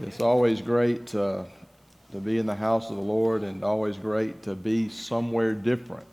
It's always great to, to be in the house of the Lord and always great to be somewhere different.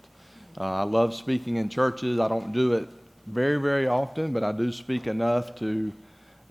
Uh, I love speaking in churches. I don't do it very, very often, but I do speak enough to,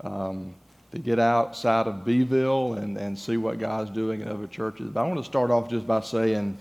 um, to get outside of Beeville and, and see what God's doing in other churches. But I want to start off just by saying,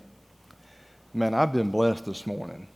man, I've been blessed this morning.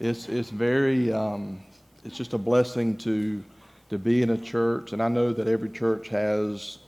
It's, it's very, um, it's just a blessing to, to be in a church. And I know that every church has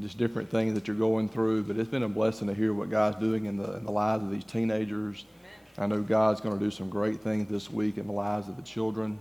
just different things that you're going through, but it's been a blessing to hear what God's doing in the, in the lives of these teenagers. I know God's going to do some great things this week in the lives of the children.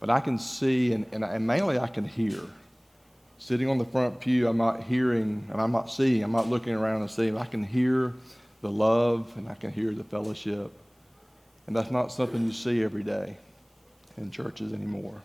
But I can see, and, and, and mainly I can hear. Sitting on the front pew, I'm not hearing, and I'm not seeing, I'm not looking around and seeing. I can hear the love and I can hear the fellowship. And that's not something you see every day in churches anymore.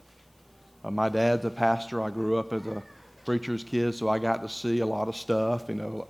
Uh, my dad's a pastor. I grew up as a preacher's kid, so I got to see a lot of stuff, you know,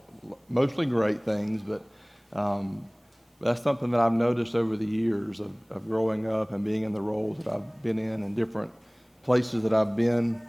mostly great things, but um, that's something that I've noticed over the years of, of growing up and being in the roles that I've been in and different places that I've been,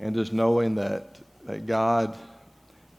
and just knowing that, that God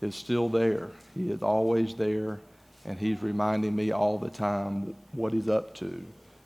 is still there. He is always there, and He's reminding me all the time what He's up to.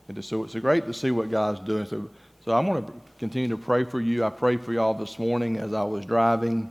And so it's great to see what God's doing. So, so I'm going to continue to pray for you. I prayed for y'all this morning as I was driving,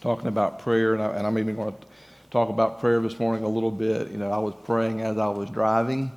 talking about prayer, and, I, I'm even going to talk about prayer this morning a little bit. You know, I was praying as I was driving.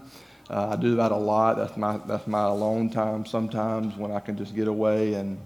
Uh, I do that a lot. That's my that's my alone time. Sometimes when I can just get away and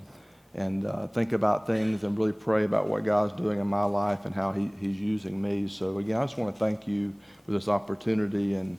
and uh, think about things and really pray about what God's doing in my life and how he, He's using me. So again, I just want to thank you for this opportunity and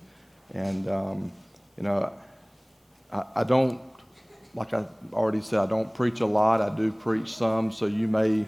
and um, you know, I, I don't like I already said, I don't preach a lot. I do preach some. So you may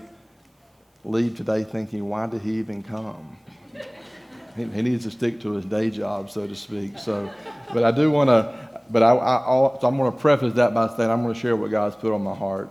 leave today thinking, why did he even come? he, he, needs to stick to his day job, so to speak. So, but I do want to, but I, I, so I'm going to preface that by saying I'm going to share what God's put on my heart,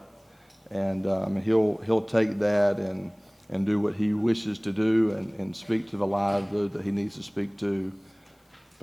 and um, he'll he'll take that and and do what he wishes to do and, and speak to the lives that he needs to speak to.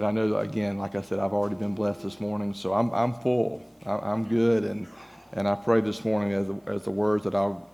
But I know again, like I said, I've already been blessed this morning, so I'm I'm full. I, am good, and and I pray this morning as the, as the words that I'll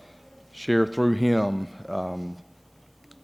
share through him um,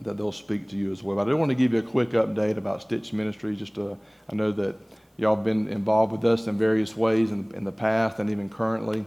that they'll speak to you as well. But I do want to give you a quick update about Stitch Ministry. Just to, I know that y'all have been involved with us in various ways in, in the past and even currently.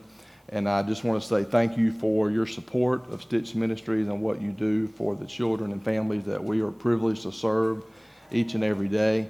And I just want to say thank you for your support of Stitch Ministries and what you do for the children and families that we are privileged to serve each and every day.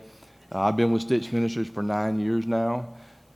Uh, I've been with Stitch Ministries for nine years now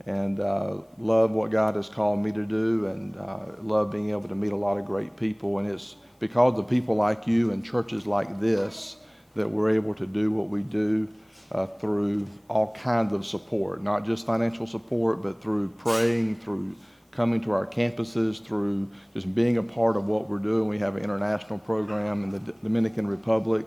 and uh, love what God has called me to do, and uh, love being able to meet a lot of great people. And it's because of people like you and churches like this that we're able to do what we do uh, through all kinds of support, not just financial support, but through praying, through coming to our campuses, through just being a part of what we're doing. We have an international program in the Dominican Republic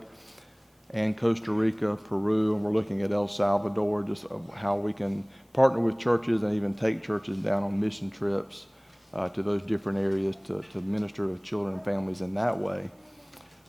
and Costa Rica, Peru, and we're looking at El Salvador, just how we can partner with churches and even take churches down on mission trips uh, to those different areas to, to minister to children and families in that way.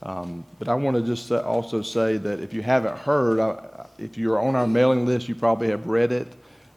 Um, but I want to just also say that if you haven't heard, uh, if you're on our mailing list, you probably have read it.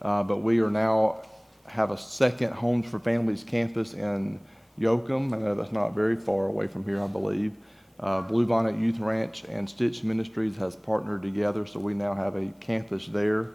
Uh, but we are now have a second Homes for Families campus in Yoakum. I know that's not very far away from here, I believe. Uh, Bluebonnet Youth Ranch and Stitch Ministries has partnered together, so we now have a campus there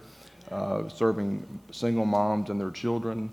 uh, serving single moms and their children.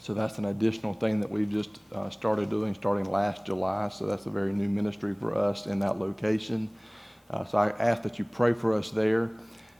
So that's an additional thing that we've just uh, started doing starting last July. So that's a very new ministry for us in that location. Uh, so I ask that you pray for us there.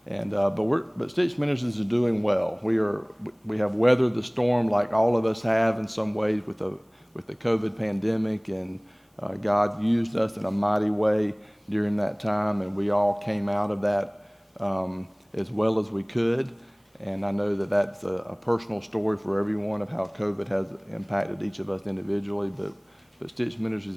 And uh, but we're but Stitch Ministries is doing well. We are we have weathered the storm like all of us have in some ways with the with the COVID pandemic and uh, God used us in a mighty way during that time, and we all came out of that um, as well as we could. And I know that that's a, a, personal story for everyone of how COVID has impacted each of us individually, but but Stitch Ministries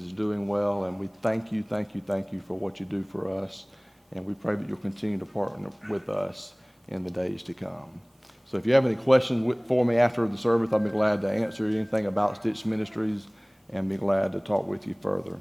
is doing well, and we thank you, thank you, thank you for what you do for us, and we pray that you'll continue to partner with us in the days to come. So if you have any questions for me after the service, I'll be glad to answer anything about Stitch Ministries and be glad to talk with you further.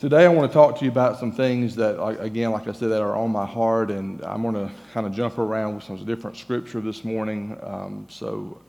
Today, I want to talk to you about some things that, again, like I said, that are on my heart, and I'm going to kind of jump around with some different scripture this morning. Um, so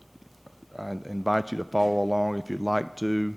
I invite you to follow along if you'd like to.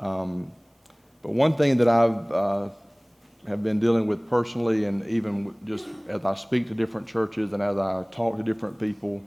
Um, but one thing that I've uh, have been dealing with personally, and even just as I speak to different churches and as I talk to different people,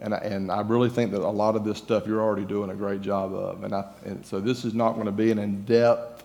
and I, and I really think that a lot of this stuff you're already doing a great job of. And, I, and so this is not going to be an in-depth,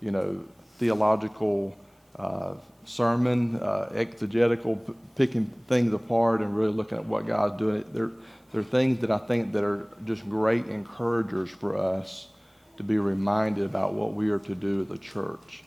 you know, theological uh, sermon, uh, exegetical, p- picking things apart and really looking at what God's doing. There, there are things that I think that are just great encouragers for us to be reminded about what we are to do as a church,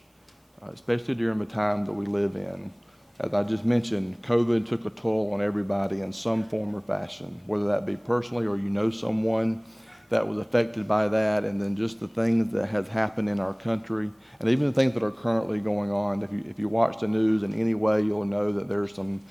uh, especially during the time that we live in. As I just mentioned, COVID took a toll on everybody in some form or fashion, whether that be personally or you know someone that was affected by that, and then just the things that has happened in our country, and even the things that are currently going on. If you, if you watch the news in any way, you'll know that there's some,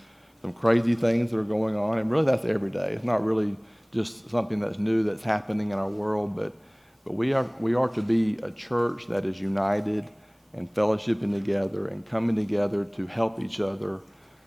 some crazy things that are going on, and really that's every day. It's not really just something that's new that's happening in our world, but but we are, we are to be a church that is united and fellowshipping together and coming together to help each other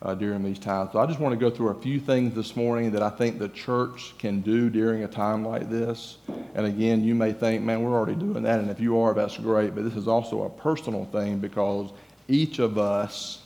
uh, during these times. So I just want to go through a few things this morning that I think the church can do during a time like this. And again, you may think, man, we're already doing that. And if you are, that's great. But this is also a personal thing because each of us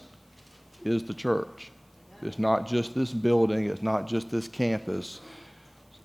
is the church. It's not just this building, it's not just this campus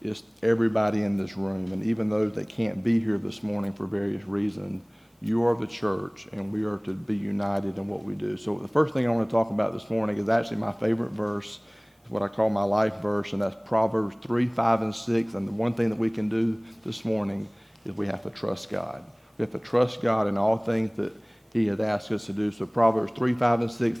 It's everybody in this room, and even those that can't be here this morning for various reasons, you are the church, and we are to be united in what we do. So, the first thing I want to talk about this morning is actually my favorite verse, what I call my life verse, and that's Proverbs 3, 5, and 6. And the one thing that we can do this morning is we have to trust God. We have to trust God in all things that He has asked us to do. So, Proverbs 3, 5, and 6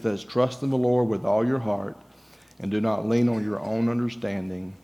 says, Trust in the Lord with all your heart, and do not lean on your own understanding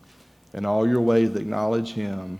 in all your ways, acknowledge him,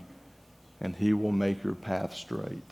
and he will make your path straight.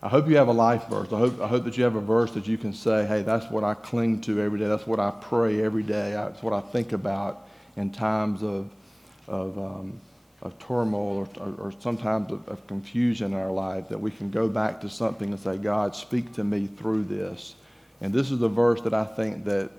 I hope you have a life verse. I hope, I hope that you have a verse that you can say, hey, that's what I cling to every day. That's what I pray every day. That's what I think about in times of, of, um, of turmoil or, or, or sometimes of, of, confusion in our life, that we can go back to something and say, God, speak to me through this. And this is a verse that I think that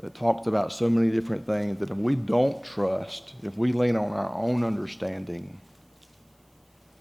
that talks about so many different things that if we don't trust, if we lean on our own understanding,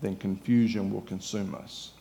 then confusion will consume us.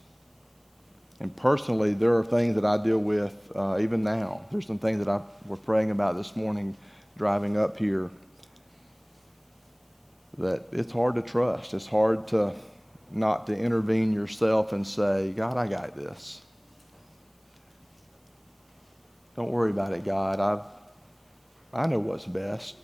And personally, there are things that I deal with uh, even now. There's some things that I was praying about this morning driving up here that it's hard to trust. It's hard to not to intervene yourself and say, God, I got this. Don't worry about it, God. I've I know what's best.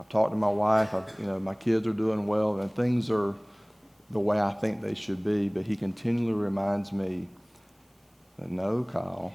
I've talked to my wife. I've, you know, my kids are doing well, and things are the way I think they should be. But he continually reminds me no, Kyle,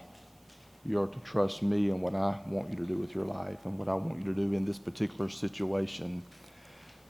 you are to trust me and what I want you to do with your life and what I want you to do in this particular situation.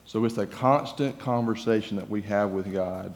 So it's a constant conversation that we have with God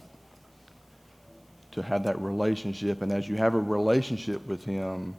to have that relationship. And as you have a relationship with Him,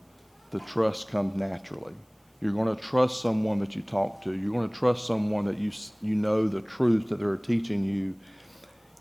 the trust comes naturally. You're going to trust someone that you talk to. You're going to trust someone that you, you know the truth that they're teaching you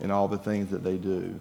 and all the things that they do.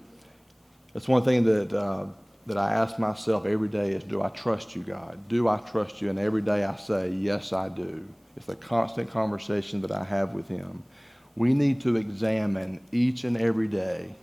That's one thing that, uh, that I ask myself every day is, do I trust you, God? Do I trust you? And every day I say, yes, I do. It's a constant conversation that I have with him. We need to examine each and every day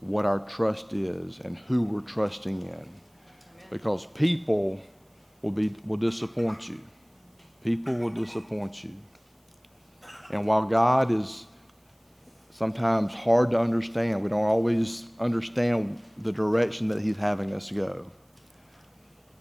what our trust is and who we're trusting in. Because people will, be, will disappoint you. People will disappoint you. And while God is sometimes hard to understand, we don't always understand the direction that He's having us go.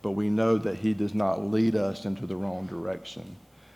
But we know that He does not lead us into the wrong direction.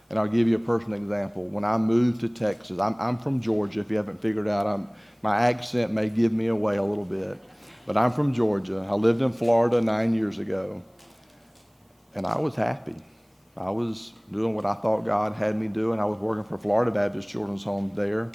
And I'll give you a personal example. When I moved to Texas, I'm, I'm from Georgia. If you haven't figured out, I'm, my accent may give me away a little bit. But I'm from Georgia. I lived in Florida nine years ago. And I was happy. I was doing what I thought God had me doing. I was working for Florida Baptist Children's Home there.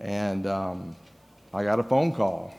And um, I got a phone call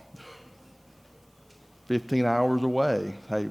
15 hours away. Hey,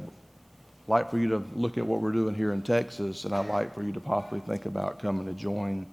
like for you to look at what we're doing here in Texas, and I'd like for you to possibly think about coming to join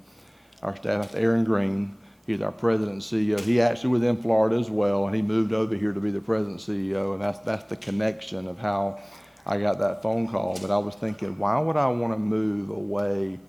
our staff. Aaron Green, he's our president and CEO. He actually was in Florida as well, and he moved over here to be the president and CEO, and that's, that's the connection of how I got that phone call. But I was thinking, why would I want to move away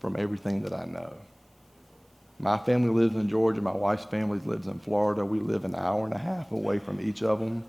from everything that I know? My family lives in Georgia. My wife's family lives in Florida. We live an hour and a half away from each of them.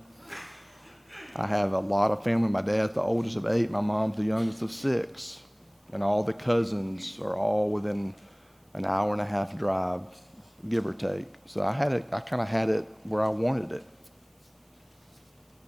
I have a lot of family. My dad's the oldest of eight. My mom's the youngest of six. And all the cousins are all within an hour and a half drive, give or take. So I had it, I kind of had it where I wanted it.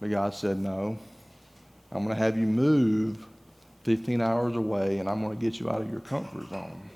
But God said, no, I'm going to have you move 15 hours away and I'm going to get you out of your comfort zone.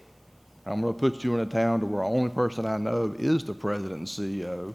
I'm going to put you in a town to where the only person I know is the president and CEO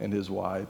and his wife,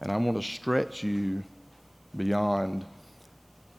and I'm going to stretch you beyond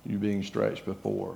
you being stretched before.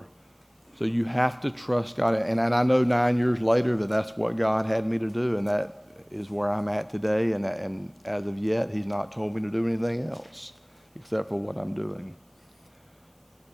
So you have to trust God. And, and I know nine years later that that's what God had me to do, and that is where I'm at today. And, and as of yet, He's not told me to do anything else except for what I'm doing.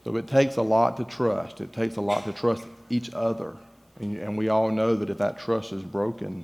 So it takes a lot to trust. It takes a lot to trust each other. And, we all know that if that trust is broken,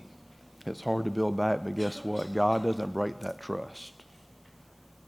it's hard to build back. But guess what? God doesn't break that trust.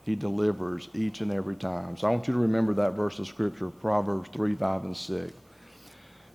He delivers each and every time. So I want you to remember that verse of Scripture, Proverbs 3, 5, and 6.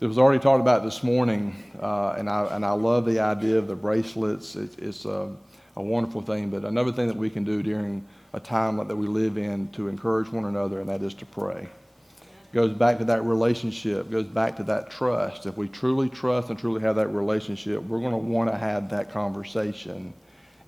It was already talked about this morning, uh, and, I, and I love the idea of the bracelets. It, it's a, a wonderful thing. But another thing that we can do during a time that we live in to encourage one another, and that is to pray. Goes back to that relationship, goes back to that trust. If we truly trust and truly have that relationship, we're going to want to have that conversation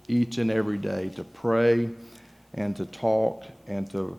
each and every day to pray and to talk and to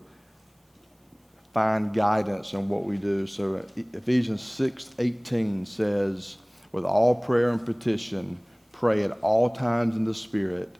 find guidance in what we do. So Ephesians 6:18 says, "With all prayer and petition, pray at all times in the Spirit,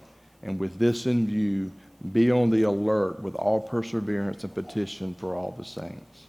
and with this in view, be on the alert with all perseverance and petition for all the saints."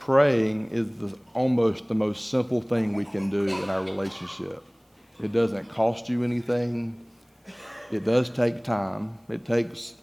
Praying is the, almost the most simple thing we can do in our relationship. It doesn't cost you anything. It does take time. It takes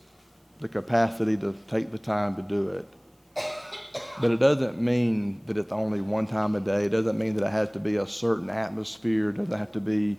the capacity to take the time to do it. But it doesn't mean that it's only one time a day. It doesn't mean that it has to be a certain atmosphere. It doesn't have to be,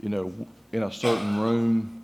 you know, in a certain room.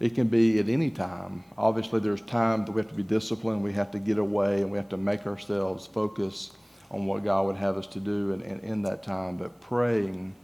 It can be at any time. Obviously, there's times that we have to be disciplined. We have to get away and we have to make ourselves focus on what God would have us to do and, and in that time. But praying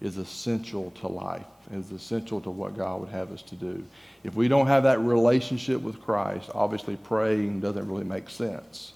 is essential to life, is essential to what God would have us to do. If we don't have that relationship with Christ, obviously praying doesn't really make sense.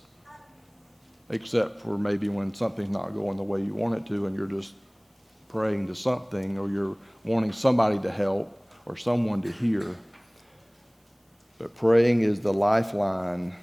Except for maybe when something's not going the way you want it to and you're just praying to something or you're wanting somebody to help or someone to hear. But praying is the lifeline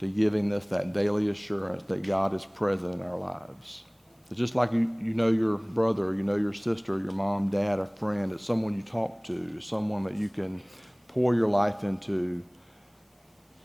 to giving us that daily assurance that God is present in our lives. It's just like you, you know your brother, you know your sister, your mom, dad, a friend. It's someone you talk to, someone that you can pour your life into,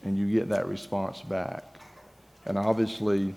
and you get that response back. And obviously,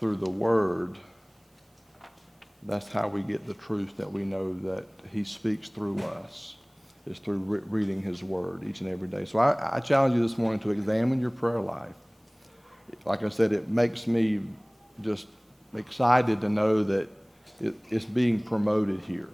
through the Word, that's how we get the truth that we know that He speaks through us, is through re- reading His Word each and every day. So I, I challenge you this morning to examine your prayer life. Like I said, it makes me just excited to know that it, it's being promoted here.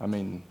I mean,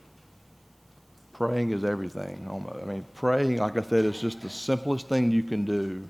praying is everything. Almost. I mean, praying, like I said, is just the simplest thing you can do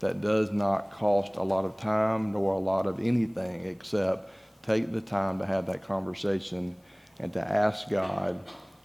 that does not cost a lot of time nor a lot of anything except take the time to have that conversation and to ask God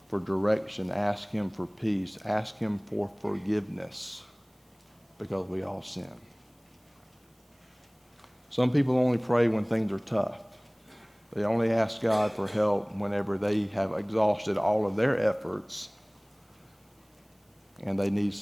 for direction, ask Him for peace, ask Him for forgiveness because we all sin. Some people only pray when things are tough. They only ask God for help whenever they have exhausted all of their efforts and they need,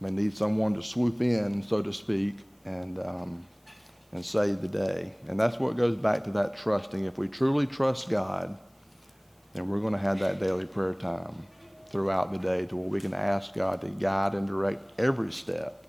they need someone to swoop in, so to speak, and, um, and save the day. And that's what goes back to that trusting. If we truly trust God, then we're going to have that daily prayer time throughout the day to where we can ask God to guide and direct every step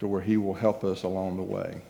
to where He will help us along the way.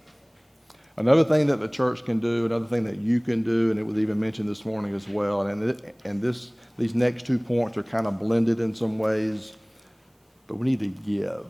Another thing that the church can do, another thing that you can do, and it was even mentioned this morning as well, and, and this, these next two points are kind of blended in some ways, but we need to give.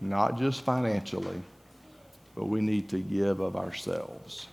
Not just financially, but we need to give of ourselves.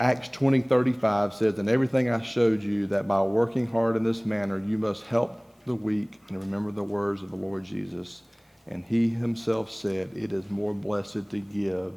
Acts 20 35 says, And everything I showed you, that by working hard in this manner, you must help the weak and remember the words of the Lord Jesus and he himself said, It is more blessed to give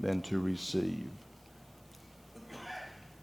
than to receive.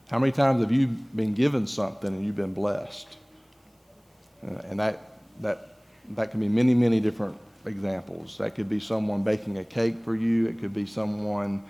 How many times have you been given something and you've been blessed? Uh, and that, that, that can be many, many different examples. That could be someone baking a cake for you, it could be someone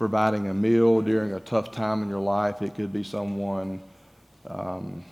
providing a meal during a tough time in your life, it could be someone. Um,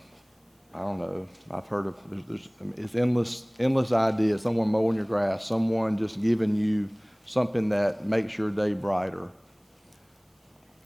I don't know. I've heard of there's, there's it's endless endless ideas. Someone mowing your grass, someone just giving you something that makes your day brighter.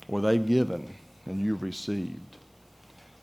Or they've given and you've received.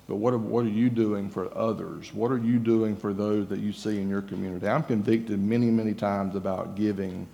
But what what are you doing for others? What are you doing for those that you see in your community? I'm convicted many, many times about giving.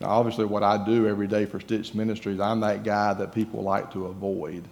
Now, obviously, what I do every day for Stitch Ministries, I'm that guy that people like to avoid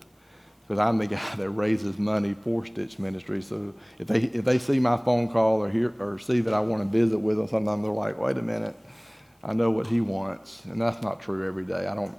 because I'm the guy that raises money for Stitch Ministry. So if they if they see my phone call or hear or see that I want to visit with them, sometimes they're like, "Wait a minute, I know what he wants," and that's not true every day. I don't.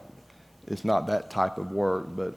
It's not that type of work, but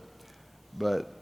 but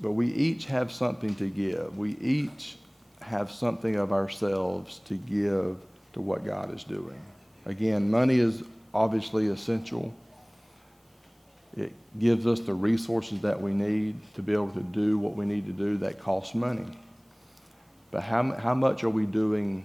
but we each have something to give. We each have something of ourselves to give to what God is doing. Again, money is obviously essential. It gives us the resources that we need to be able to do what we need to do that costs money. But how, how much are we doing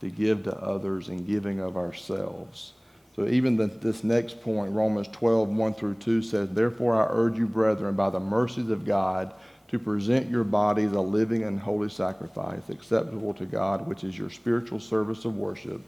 to give to others and giving of ourselves? So even the, this next point, Romans 12, 1 through 2 says, Therefore I urge you, brethren, by the mercies of God, to present your bodies a living and holy sacrifice, acceptable to God, which is your spiritual service of worship.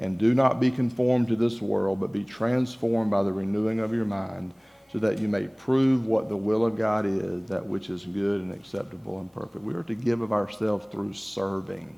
And do not be conformed to this world, but be transformed by the renewing of your mind so that you may prove what the will of God is, that which is good and acceptable and perfect. We are to give of ourselves through serving.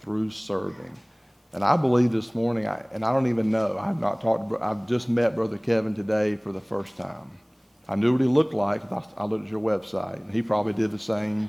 Through serving. And I believe this morning, I, and I don't even know, I've not talked, I've just met Brother Kevin today for the first time. I knew what he looked like I, looked at your website, and he probably did the same.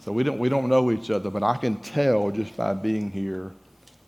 So we don't, we don't know each other, but I can tell just by being here,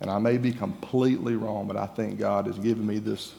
and I may be completely wrong, but I think God has given me this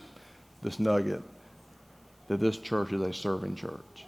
this nugget that this church is a serving church.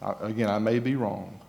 I, again, I may be wrong,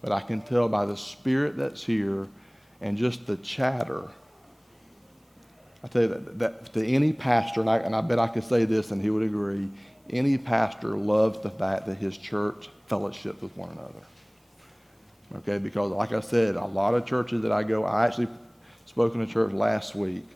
but I can tell by the spirit that's here and just the chatter. I tell you that, that to any pastor, and I, and I bet I could say this and he would agree, any pastor loves the fact that his church fellowships with one another. Okay, because like I said, a lot of churches that I go, I actually spoke in a church last week,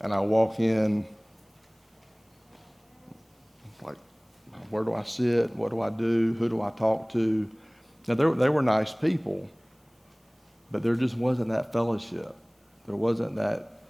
and I walk in like, Where do I sit? What do I do? Who do I talk to? Now, they were nice people, but there just wasn't that fellowship. There wasn't that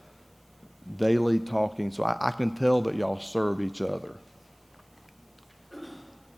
daily talking. So I, I can tell that y'all serve each other.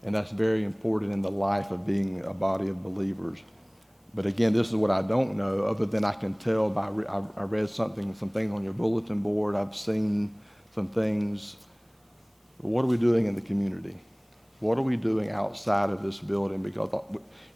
And that's very important in the life of being a body of believers. But again, this is what I don't know, other than I can tell by I, I read something, some things on your bulletin board. I've seen some things. What are we doing in the community? What are we doing outside of this building? Because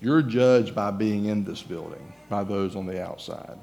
you're judged by being in this building, by those on the outside.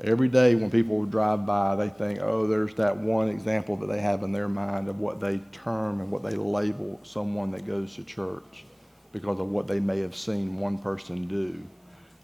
Every day when people drive by, they think, oh, there's that one example that they have in their mind of what they term and what they label someone that goes to church because of what they may have seen one person do.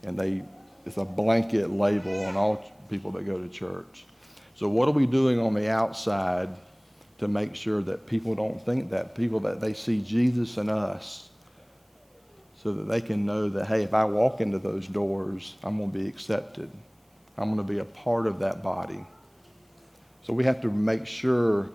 And they, it's a blanket label on all people that go to church. So, what are we doing on the outside to make sure that people don't think that, people that they see Jesus in us so that they can know that, hey, if I walk into those doors, I'm going to be accepted. I'm going to be a part of that body. So we have to make sure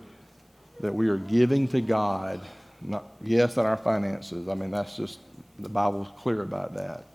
that we are giving to God, not, yes, in our finances. I mean, that's just, the Bible's clear about that.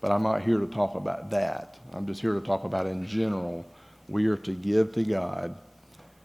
But I'm not here to talk about that. I'm just here to talk about in general. We are to give to God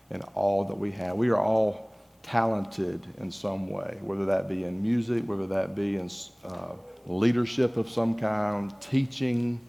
in all that we have. We are all talented in some way, whether that be in music, whether that be in uh, leadership of some kind, teaching.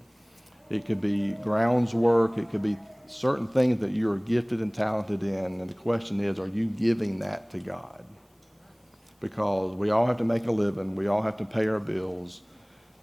It could be grounds work. It could be certain things that you are gifted and talented in, and the question is, are you giving that to God? Because we all have to make a living, we all have to pay our bills,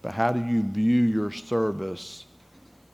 but how do you view your service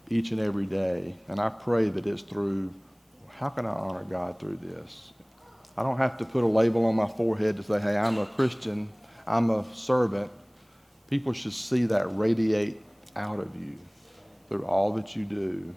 each and every day? And I pray that it's through how can I honor God through this? I don't have to put a label on my forehead to say, hey, I'm a Christian, I'm a servant. People should see that radiate out of you through all that you do,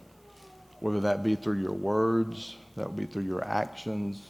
whether that be through your words, that would be through your actions.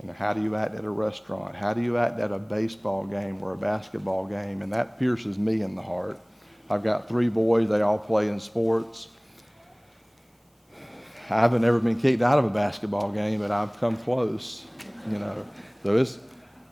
And how do you act at a restaurant? How do you act at a baseball game or a basketball game? And that pierces me in the heart. I've got three boys, they all play in sports. I haven't ever been kicked out of a basketball game, but I've come close, you know. So it's,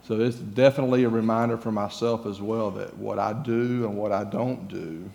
so it's definitely a reminder for myself as well that what I do and what I don't do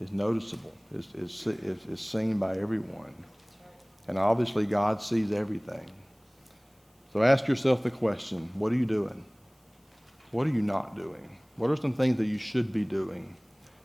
is noticeable, is, is, is seen by everyone. And obviously, God sees everything. So ask yourself the question what are you doing? What are you not doing? What are some things that you should be doing?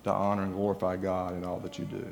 to honor and glorify God in all that you do.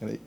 And, it,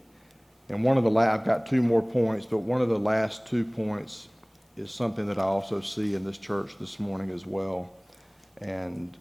and one of the last, I've got two more points, but one of the last two points is something that I also see in this church this morning as well. And,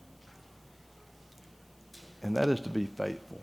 and that is to be faithful.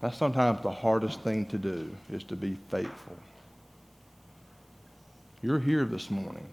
That's sometimes the hardest thing to do, is to be faithful. You're here this morning.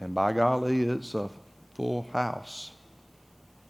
And by golly, it's a full house.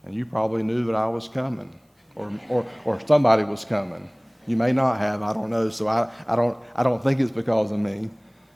And you probably knew that I was coming, or, or, or somebody was coming. You may not have, I don't know. So I, I, don't, I don't think it's because of me.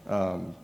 Um,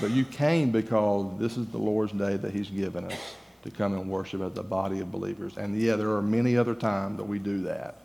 but you came because this is the Lord's day that He's given us to come and worship as the body of believers. And yeah, there are many other times that we do that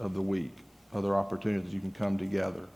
of the week, other opportunities you can come together.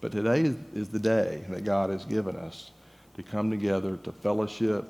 But today is, is the day that God has given us to come together to fellowship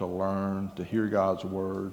to learn, to hear God's word,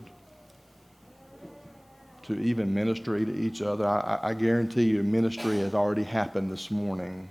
to even ministry to each other. I, I guarantee you, ministry has already happened this morning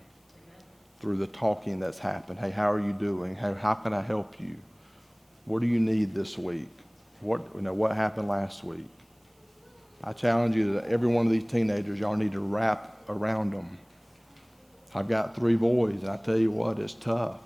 through the talking that's happened. Hey, how are you doing? How, how can I help you? What do you need this week? What, you know, what happened last week? I challenge you that every one of these teenagers, y'all need to wrap around them. I've got three boys, and I tell you what, it's tough.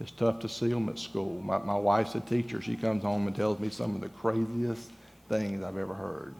It's tough to see them at school. My, my wife's a teacher. She comes home and tells me some of the craziest things I've ever heard.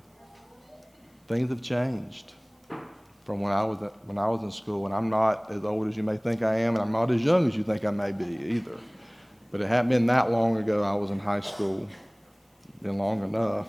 Things have changed from when I was when I was in school, and I'm not as old as you may think I am, and I'm not as young as you think I may be either. But it hadn't been that long ago. I was in high school. Been long enough,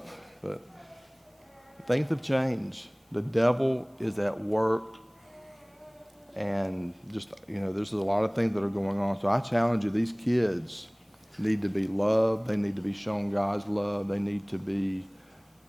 things have changed. The devil is at work and just you know there's a lot of things that are going on. So i challenge you these kids need to be loved. They need to be shown god's love. They need to be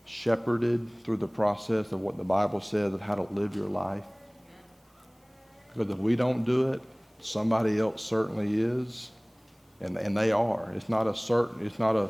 shepherded through the process of what the bible says of how to live your life. Because if we don't do it somebody else certainly is and, and they are. It's not a certain it's not a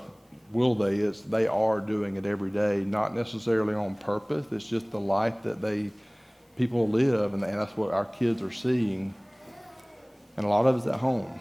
will they it's they are doing it every day not necessarily on purpose it's just the life that they people live, and, that's what our kids are seeing. And a lot of it's at home.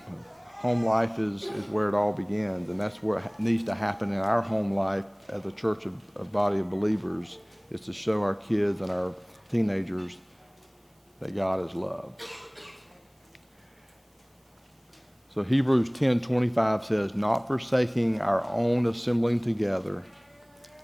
Home life is, is where it all begins, and that's what needs to happen in our home life as a church of a body of believers is to show our kids and our teenagers that God is love. So Hebrews 10:25 says, "Not forsaking our own assembling together,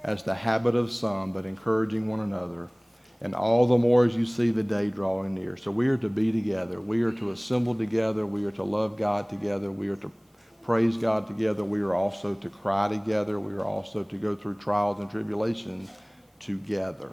as the habit of some, but encouraging one another." and all the more as you see the day drawing near. So we are to be together. We are to assemble together. We are to love God together. We are to praise God together. We are also to cry together. We are also to go through trials and tribulations together.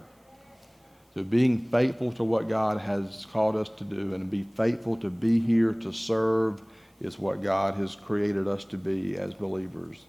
So being faithful to what God has called us to do and be faithful to be here to serve is what God has created us to be as believers.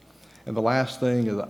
And the last thing is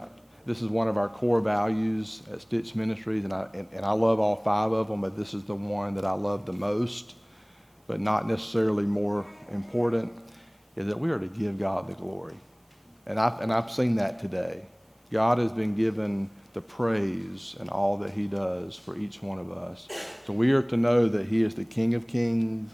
this is one of our core values at Stitch Ministries, and I, and, and I love all five of them, but this is the one that I love the most, but not necessarily more important, is that we are to give God the glory. And I've, and I've seen that today. God has been given the praise and all that He does for each one of us. So we are to know that He is the King of Kings,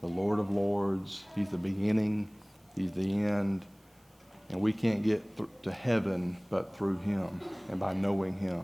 the Lord of Lords. He's the beginning, He's the end. And we can't get th- to heaven but through Him and by knowing Him.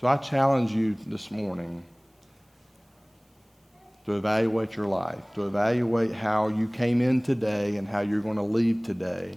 So I challenge you this morning to evaluate your life, to evaluate how you came in today and how you're going to leave today,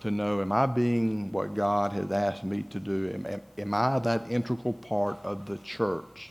to know, am I being what God has asked me to do? Am, am, am I that integral part of the church?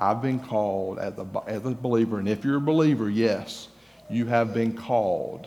I've been called as a, as a believer, and if you're a believer, yes, you have been called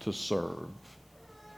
to serve.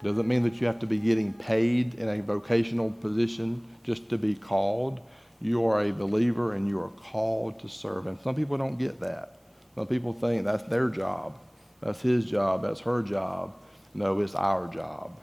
Doesn't mean that you have to be getting paid in a vocational position just to be called. You are a believer and you are called to serve. And some people don't get that. Some people think that's their job. That's his job. That's her job. No, it's our job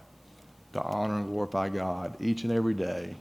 to honor and glorify God each and every day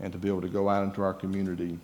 and to be able to go out into our community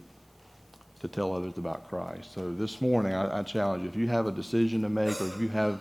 to tell others about Christ. So this morning, I, I challenge you if you have a decision to make or if you have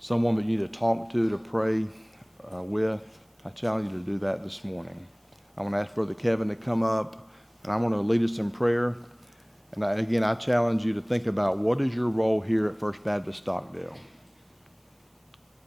someone that you need to talk to, to pray uh, with, I challenge you to do that this morning. I want to ask Brother Kevin to come up, and I want to lead us in prayer. And I, again, I challenge you to think about what is your role here at First Baptist Stockdale?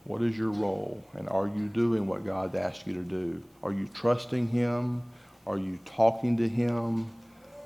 What is your role? And are you doing what God asked you to do? Are you trusting Him? Are you talking to Him?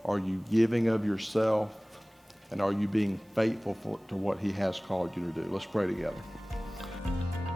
Are you giving of yourself? And are you being faithful for, to what He has called you to do? Let's pray together.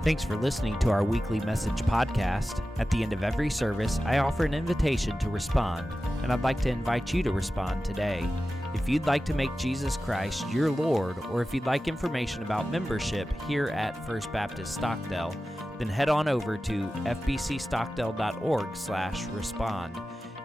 Thanks for listening to our weekly message podcast. At the end of every service, I offer an invitation to respond, and I'd like to invite you to respond today. If you'd like to make Jesus Christ your Lord, or if you'd like information about membership here at First Baptist Stockdale, then head on over to fbcstockdale.org/respond.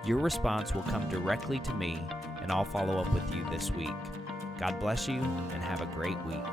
Your response will come directly to me, and I'll follow up with you this week. God bless you, and have a great week.